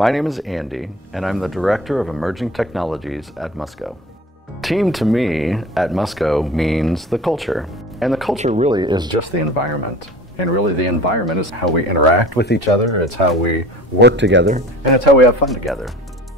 My name is Andy, and I'm the Director of Emerging Technologies at Musco. Team to me at Musco means the culture. And the culture really is just the environment. And really, the environment is how we interact with each other, it's how we work together, and it's how we have fun together.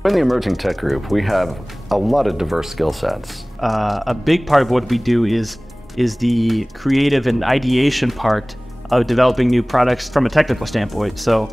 In the Emerging Tech Group, we have a lot of diverse skill sets. Uh, a big part of what we do is is the creative and ideation part of developing new products from a technical standpoint. So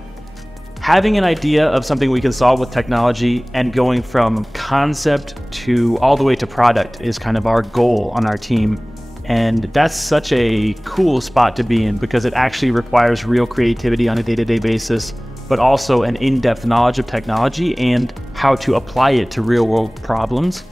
having an idea of something we can solve with technology and going from concept to all the way to product is kind of our goal on our team. And that's such a cool spot to be in because it actually requires real creativity on a day to day basis, but also an in depth knowledge of technology and how to apply it to real world problems.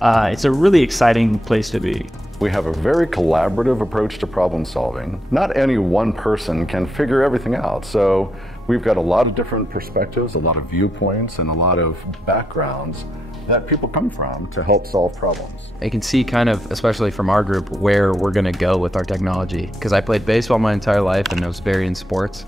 Uh, it's a really exciting place to be. We have a very collaborative approach to problem solving. Not any one person can figure everything out, so we've got a lot of different perspectives, a lot of viewpoints, and a lot of backgrounds that people come from to help solve problems. I can see kind of, especially from our group, where we're going to go with our technology. Because I played baseball my entire life and I was very in sports.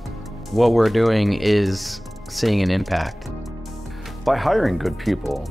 What we're doing is seeing an impact. By hiring good people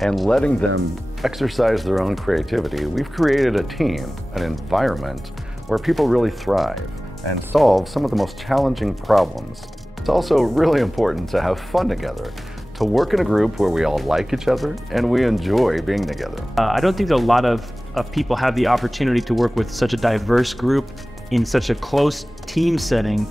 and letting them exercise their own creativity, we've created a team, an environment where people really thrive and solve some of the most challenging problems. It's also really important to have fun together, to work in a group where we all like each other and we enjoy being together. Uh, I don't think a lot of, of people have the opportunity to work with such a diverse group in such a close team setting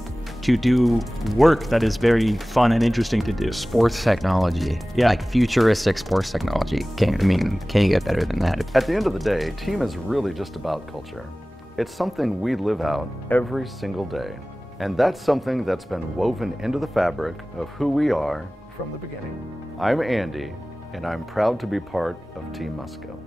to do work that is very fun and interesting to do. Sports technology, Yeah. like futuristic sports technology. Can I mean, can you get better than that? At the end of the day, team is really just about culture. It's something we live out every single day. And that's something that's been woven into the fabric of who we are from the beginning. I'm Andy, and I'm proud to be part of Team Musco.